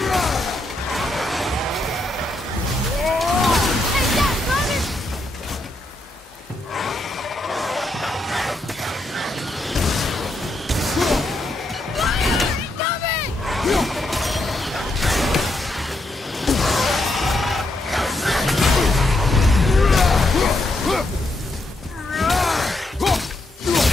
Fire!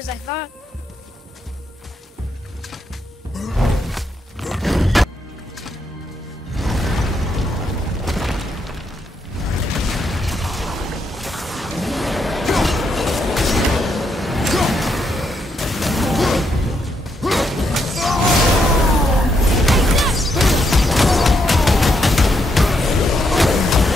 As I thought.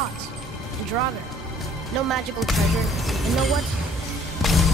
Pots. And Draugr. No magical treasure. And no what?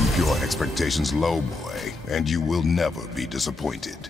Keep your expectations low, boy, and you will never be disappointed.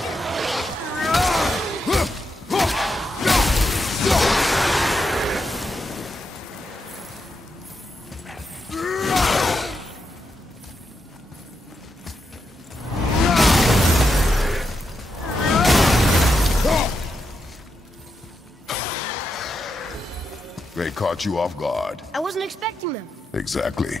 Caught you off guard. I wasn't expecting them. Exactly.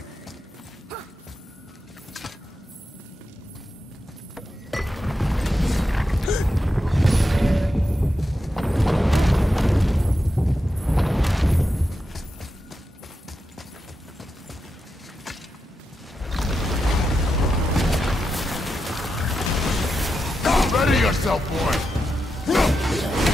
Ready yourself, boy!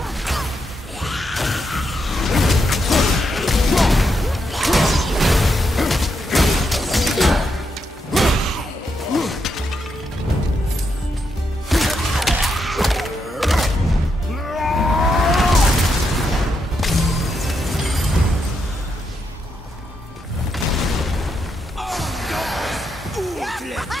Yeah!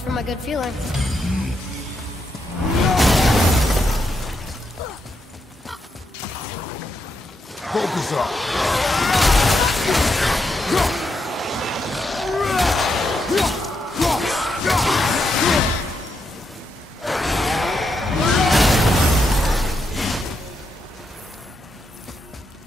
Much for my good feeling. Focus up.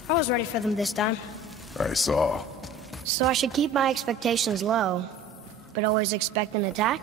I was ready for them this time. I saw. So I should keep my expectations low, but always expect an attack?